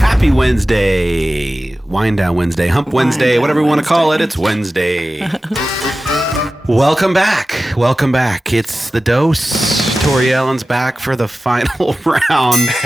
Happy Wednesday, Wind Down Wednesday, Hump Wednesday, Down whatever you want to call it. It's Wednesday. Welcome back. Welcome back. It's the dose. Tori Allen's back for the final round.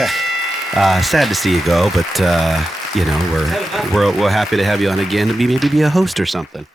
Uh, sad to see you go, but uh, you know we're we're we're happy to have you on again. To be maybe be a host or something.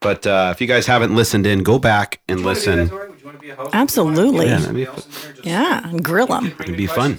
But uh, if you guys haven't listened in, go back and listen. Absolutely. Yeah, Yeah, that'd be, and grill them. It'd be fun.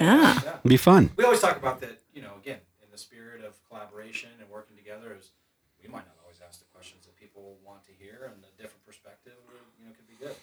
Yeah. it'd be fun. We always talk about that, you know, again, in the spirit of collaboration and working together is we might not always ask the questions that people want to hear and a different perspective, you know, could be good.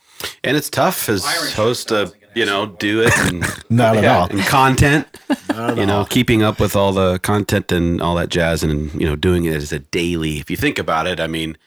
And it's tough as Irish host to you know do it and Not at all. and content. Not you know, all. keeping up with all the content and all that jazz, and you know, doing it as a daily. If you think about it, I mean,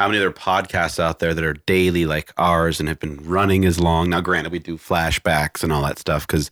how many other podcasts out there that are daily like ours and have been running as long? Now, granted, we do flashbacks and all that stuff because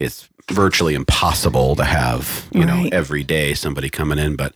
it's virtually impossible to have you know every day somebody coming in, but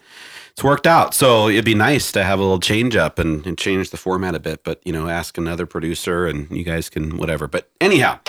it's worked out. So it'd be nice to have a little change up and, and change the format a bit. But you know, ask another producer and you guys can whatever. But anyhow,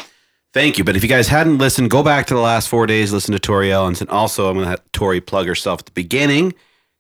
thank you. But if you guys hadn't listened, go back to the last four days, listen to Tori Ellens, and also I'm gonna have Tori plug herself at the beginning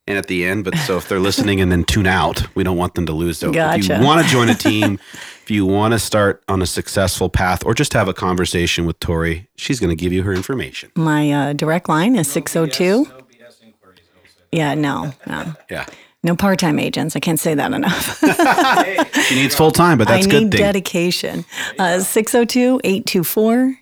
and at the end. But so if they're listening and then tune out, we don't want them to lose. So if you want to join a team, if you want to start on a successful path, or just have a conversation with Tori, she's gonna give you her information. My uh, direct line is 602. No BS inquiries, I. Yeah, no, no. Yeah, No part time agents. I can't say that enough. she needs full time, but that's I a good need thing. dedication. Uh, 602 824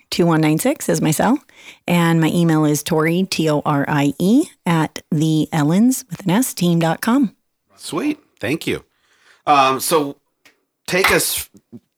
2196 is my cell. And my email is Tori, T O R I E, at the Ellens with an S team.com. Sweet. Thank you. Um, so take us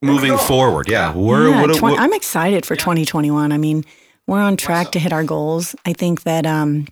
moving forward. Yeah. Where, Yeah, what, twen- what- I'm excited for 2021. I mean, we're on track to hit our goals. I think that um,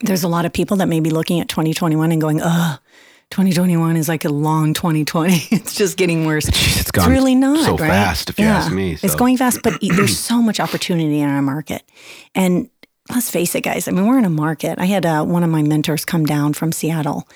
there's a lot of people that may be looking at 2021 and going, ugh, 2021 is like a long 2020. it's just getting worse. it's gone really not so right? fast, if you ask me, It's going fast, but there's so much opportunity in our market. And let's face it, guys. I mean, we're in a market. I had uh, one of my mentors come down from Seattle,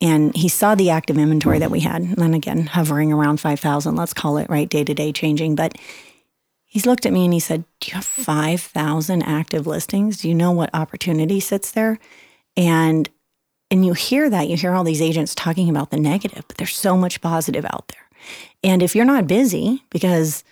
and he saw the active inventory that we had. And then again, hovering around 5,000, let's call it, right? Day to day changing. But he's looked at me and he said, Do you have 5,000 active listings? Do you know what opportunity sits there? And and you hear that, you hear all these agents talking about the negative, but there's so much positive out there. And if you're not busy because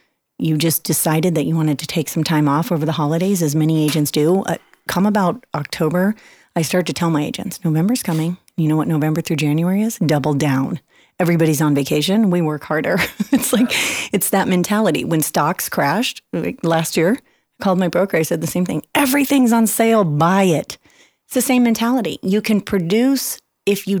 you just decided that you wanted to take some time off over the holidays, as many agents do, uh, come about October, I start to tell my agents, November's coming. You know what November through January is? Double down. Everybody's on vacation. We work harder. it's like, it's that mentality. When stocks crashed like last year, I called my broker. I said the same thing. Everything's on sale. Buy it. It's the same mentality. You can produce if you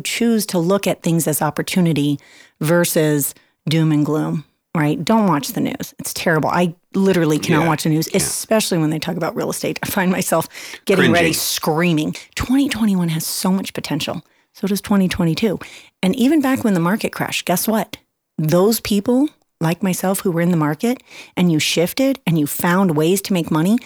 choose to look at things as opportunity versus doom and gloom, right? Don't watch the news. It's terrible. I literally cannot Yeah, watch the news, especially when they talk about real estate. I find myself getting ready, screaming. 2021 has so much potential. So does 2022. And even back when the market crashed, guess what? Those people like myself who were in the market and you shifted and you found ways to make money,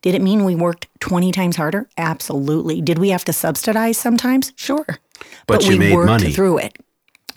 did it mean we worked 20 times harder? Absolutely. Did we have to subsidize sometimes? Sure. But you we made worked money. through it.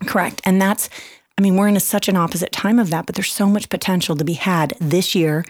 Correct. And that's, I mean, we're in a, such an opposite time of that, but there's so much potential to be had this year.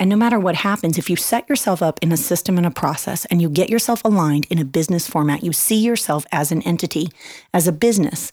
And no matter what happens, if you set yourself up in a system and a process and you get yourself aligned in a business format, you see yourself as an entity, as a business,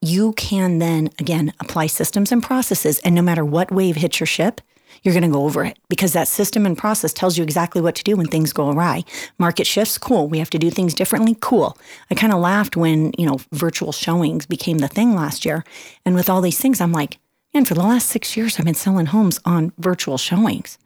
you can then again apply systems and processes. And no matter what wave hits your ship, you're going to go over it because that system and process tells you exactly what to do when things go awry. Market shifts, cool. We have to do things differently, cool. I kind of laughed when, you know, virtual showings became the thing last year. And with all these things, I'm like, man, for the last six years, I've been selling homes on virtual showings.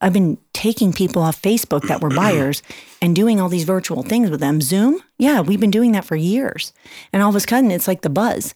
I've been taking people off Facebook that were buyers and doing all these virtual things with them. Zoom, yeah, we've been doing that for years. And all of a sudden, it's like the buzz.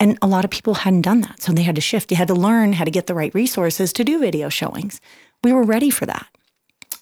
And a lot of people hadn't done that. So they had to shift. They had to learn how to get the right resources to do video showings. We were ready for that.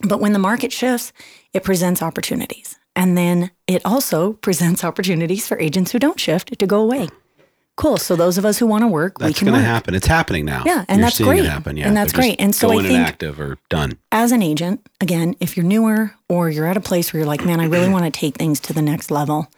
But when the market shifts, it presents opportunities. And then it also presents opportunities for agents who don't shift to go away. Cool. So those of us who want to work, we That's going to happen. It's happening now. Yeah, and You're that's great. It happen. Yeah, And that's great. And so I think- inactive or done. as an agent, again, if you're newer or you're at a place where you're like, man, I really want to take things to the next level,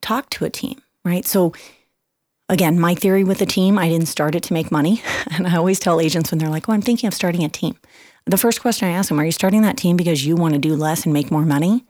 talk to a team, right? So, again, my theory with the team, I didn't start it to make money. And I always tell agents when they're like, oh, I'm thinking of starting a team. the first question I ask them, are you starting that team because you want to do less and make more money?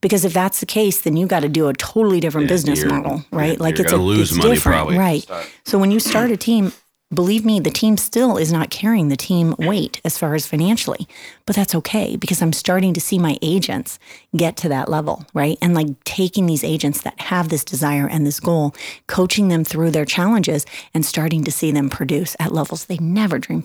Because if that's the case, then you got to do a totally different business you're- model, right? you're like it's a lose it's money different, probably right? So when you start a team, believe me, the team still is not carrying the team weight as far as financially, but that's okay because I'm starting to see my agents get to that level, right? And like taking these agents that have this desire and this goal, coaching them through their challenges and starting to see them produce at levels they never dreamed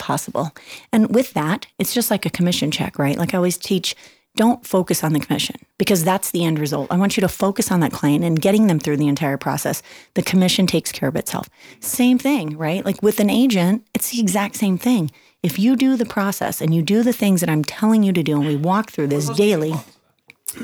possible. And with that, it's just like a commission check, right? Like I always teach don't focus on the commission because that's the end result. I want you to focus on that client and getting them through the entire process. The commission takes care of itself. Same thing, right? Like with an agent, it's the exact same thing. If you do the process and you do the things that I'm telling you to do, and we walk through this daily,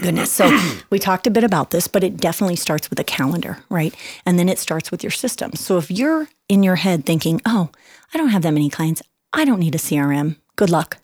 goodness. So we talked a bit about this, but it definitely starts with a calendar, right? And then it starts with your system. So if you're in your head thinking, oh, I don't have that many clients, I don't need a CRM, good luck.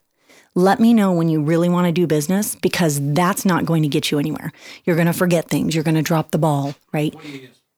Let me know when you really want to do business because that's not going to get you anywhere. You're going to forget things. You're going to drop the ball, right?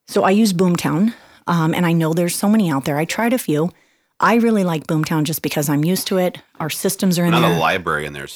So I use Boomtown, um, and I know there's so many out there. I tried a few. I really like Boomtown just because I'm used to it. Our systems are in Now there. the library in there's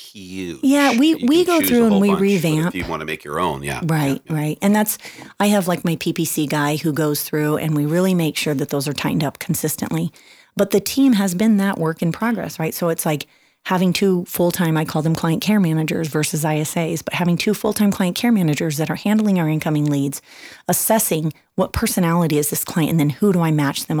huge. Yeah, we- You we go through and we revamp. If you want to make your own, yeah. Right, right. And that's, I have like my PPC guy who goes through and we really make sure that those are tightened up consistently. But the team has been that work in progress, right? So it's like having two full time, I call them client care managers versus ISAs, but having two full time client care managers that are handling our incoming leads, assessing what personality is this client, and then who do I match them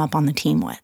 up on the team with?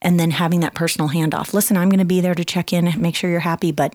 And then having that personal handoff. Listen, I'm going to be there to check in, and make sure you're happy, but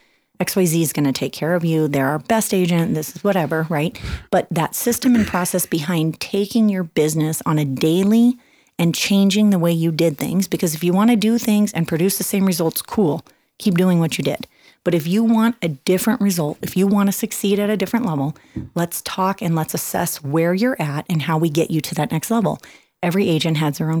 XYZ is going to take care of you. They're our best agent. This is whatever, right? But that system and process behind taking your business on a daily and changing the way you did things, because if you want to do things and produce the same results, cool, keep doing what you did. But if you want a different result, if you want to succeed at a different level, let's talk and let's assess where you're at and how we get you to that next level. Every agent has their own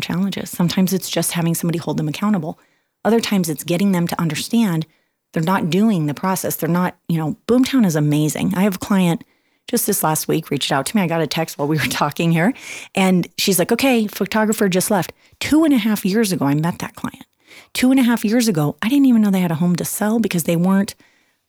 challenges. Sometimes it's just having somebody hold them accountable. Other times it's getting them to understand they're not doing the process. They're not, you know, Boomtown is amazing. I have a client just this last week reached out to me. I got a text while we were talking here, and she's like, okay, photographer just left. Two and a half years ago, I met that client. Two and a half years ago, I didn't even know they had a home to sell because they weren't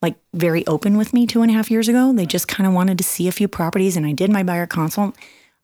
like very open with me two and a half years ago. They just kind of wanted to see a few properties, and I did my buyer consult.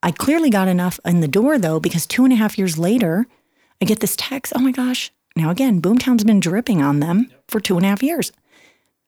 I clearly got enough in the door though, because two and a half years later, I get this text. Oh my gosh. Now again, Boomtown's been dripping on them for two and a half years.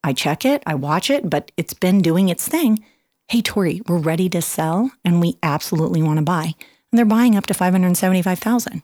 I check it, I watch it, but it's been doing its thing. Hey, Tori, we're ready to sell and we absolutely want to buy. And they're buying up to 575,000.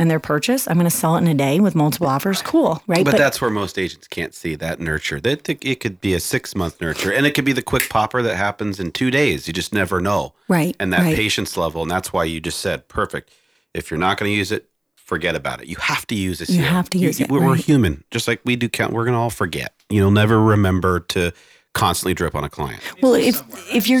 And their purchase, I'm going to sell it in a day with multiple offers. Cool, right? But, that's where most agents can't see that nurture. That it could be a six month nurture, and it could be the quick popper that happens in two days. You just never know. Right, And that right. patience level, and that's why you just said perfect. If you're not going to use it, forget about it. You have to use it. You have to use it, We're, right. human, just like we do. Count. We're going to all forget. You'll never remember to constantly drip on a client. Well, if if you're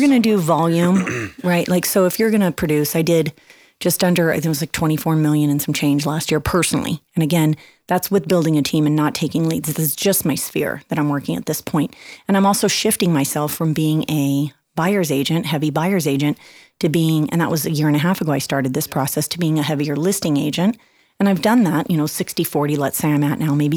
going to do volume, right? Like so if you're going to produce, I did just under I think it was like 24 million and some change last year personally. And again, that's with building a team and not taking leads. This is just my sphere that I'm working at this point. And I'm also shifting myself from being a buyer's agent, heavy buyer's agent to being and that was a year and a half ago I started this process to being a heavier listing agent. And I've done that, you know, 60 40, let's say I'm at now, maybe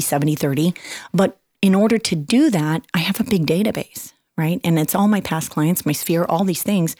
70 30. But in order to do that, I have a big database, right? And it's all my past clients, my sphere, all these things.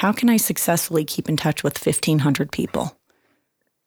How can I successfully keep in touch with 1,500 people?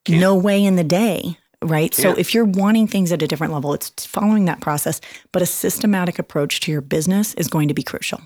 No way in the day, right? So Can't. if you're wanting things at a different level, it's following that process. But a systematic approach to your business is going to be crucial.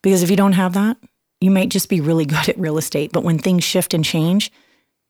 Because if you don't have that, you might just be really good at real estate. But when things shift and change,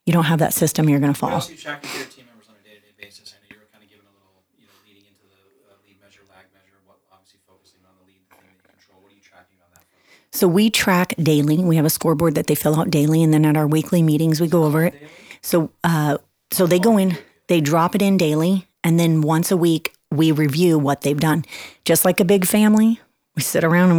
you don't have that system, you're going to fall. else do you track with your team members on a day-to-day basis? I know you were kind of giving a little, you know, leading into the uh, lead measure, lag measure, what obviously focusing on the lead, the thing that you control. What are you tracking on that front? So we track daily. We have a scoreboard that they fill out daily, and then at our weekly meetings, we go over it. So, uh, so they go in, they drop it in daily, and then once a week we review what they've done. Just like a big family, we sit around and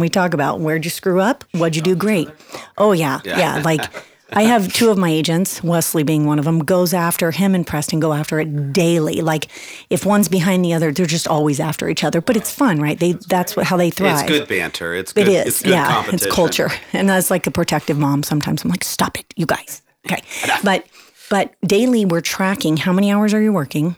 we talk about where'd you screw up, what'd you do great. Oh yeah, yeah. Like I have two of my agents, Wesley being one of them, goes after him and Preston go after it daily. Like if one's behind the other, they're just always after each other. But it's fun, right? They that's what, how they thrive. It's good banter. It's good. is, It's good yeah. competition. It's culture, and that's like a protective mom. Sometimes I'm like, stop it, you guys. Okay, but but daily we're tracking how many hours are you working,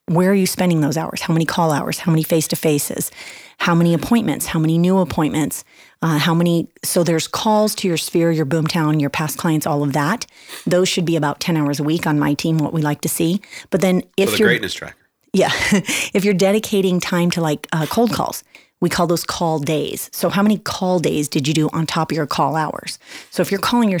where are you spending those hours? How many call hours? How many face to faces? How many appointments? How many new appointments? Uh, how many? So there's calls to your sphere, your boomtown, your past clients, all of that. Those should be about 10 hours a week on my team, what we like to see. But then if the you're greatness tracker. yeah. if you're dedicating time to like uh, cold calls, we call those call days. So how many call days did you do on top of your call hours? So if you're calling your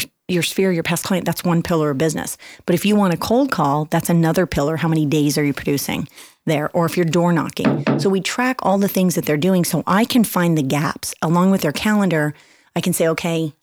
your sphere, your past client, that's one pillar of business. But if you want a cold call, that's another pillar. How many days are you producing there? Or if you're door knocking. So we track all the things that they're doing so I can find the gaps along with their calendar. I can say, okay,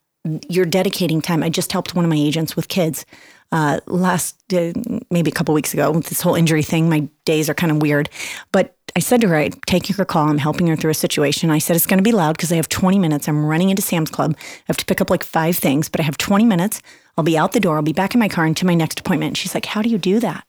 you're dedicating time. I just helped one of my agents with kids uh, last uh, maybe a couple weeks ago with this whole injury thing. My days are kind of weird, but I said to her, I'm taking her call. I'm helping her through a situation. I said it's going to be loud because I have 20 minutes. I'm running into Sam's Club. I have to pick up like five things, but I have 20 minutes. I'll be out the door. I'll be back in my car into my next appointment. She's like, How do you do that?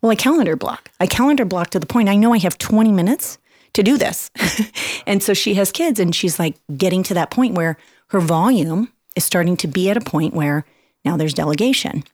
Well, I calendar block. I calendar block to the point I know I have 20 minutes to do this. and so she has kids and she's like getting to that point where her volume is starting to be at a point where now there's delegation.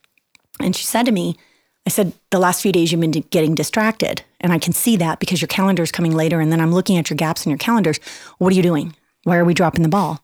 And she said to me, I said, the last few days you've been getting distracted. And I can see that because your calendar is coming later. And then I'm looking at your gaps in your calendars. What are you doing? Why are we dropping the ball?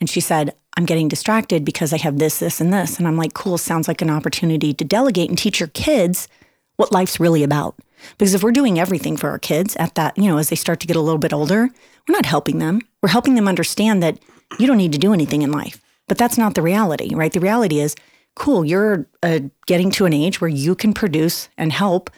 And she said, I'm getting distracted because I have this, this, and this. And I'm like, cool, sounds like an opportunity to delegate and teach your kids what life's really about. Because if we're doing everything for our kids at that, you know, as they start to get a little bit older, we're not helping them. We're helping them understand that you don't need to do anything in life. But that's not the reality, right? The reality is, cool, you're uh, getting to an age where you can produce and help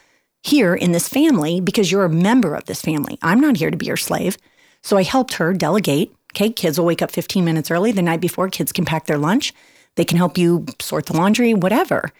here in this family because you're a member of this family. I'm not here to be your slave. So I helped her delegate. Okay, kids will wake up 15 minutes early the night before. Kids can pack their lunch. They can help you sort the laundry, whatever.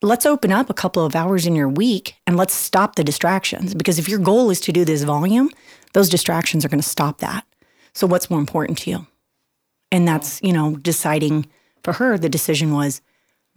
Let's open up a couple of hours in your week and let's stop the distractions. Because if your goal is to do this volume, those distractions are going to stop that. So, what's more important to you? And that's, you know, deciding for her, the decision was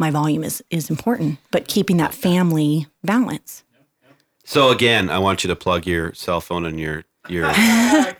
my volume is, is important, but keeping that family balance. So again, I want you to plug your cell phone and your your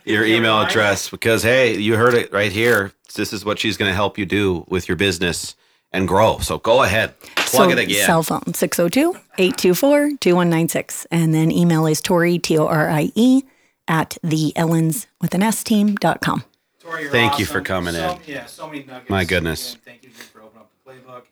your email address because hey, you heard it right here. This is what she's going to help you do with your business and grow. So go ahead, plug so it again. Cell phone 602-824-2196 and then email is Tori T O R I E at the Ellens with an S team.com. Tori, you're Thank you for coming so, in. Yeah, so many nuggets. My goodness. Thank you for opening up the playbook and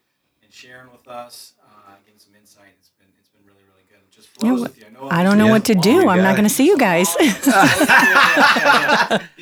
sharing with us, uh, getting some insight. It's been it's been really really good. It just Yeah, flows wh- with you. I know. I don't know what to do. my I'm not going to see you guys. These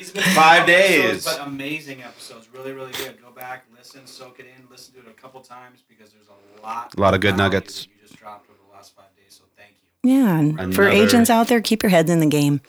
have been Five days. episodes, but amazing episodes. Really, really good. Go back, listen, soak it in, listen to it a couple times because there's a lot. A lot of good nuggets. You just dropped over the last five days, so thank you. Yeah, and for agents out there, keep your heads in the game.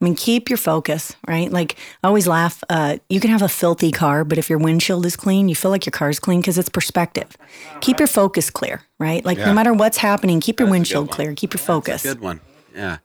I mean, keep your focus, right? Like I always laugh. Uh, you can have a filthy car, but if your windshield is clean, you feel like your car's clean because it's perspective. Keep your focus clear, right? Like Yeah. no matter what's happening, keep your That's windshield clear. Keep your focus. Good one. Yeah.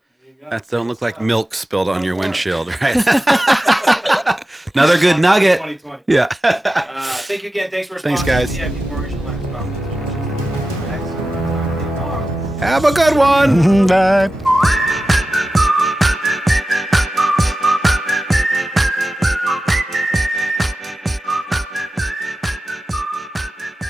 That don't look like milk spilled on your windshield, right? Another good nugget. 2020. Yeah. Uh, thank you again. Thanks for Thanks, guys. VIP Mortgage Alliance. Thanks. Have a good one. Bye.